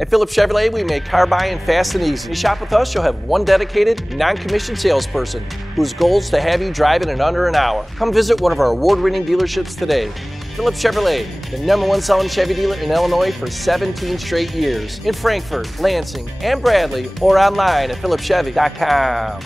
At Phillips Chevrolet, we make car buying fast and easy. You shop with us, you'll have one dedicated, non-commissioned salesperson whose goal is to have you driving in under an hour. Come visit one of our award-winning dealerships today. Phillips Chevrolet, the number one selling Chevy dealer in Illinois for 17 straight years. In Frankfort, Lansing, and Bradley, or online at phillipschevy.com.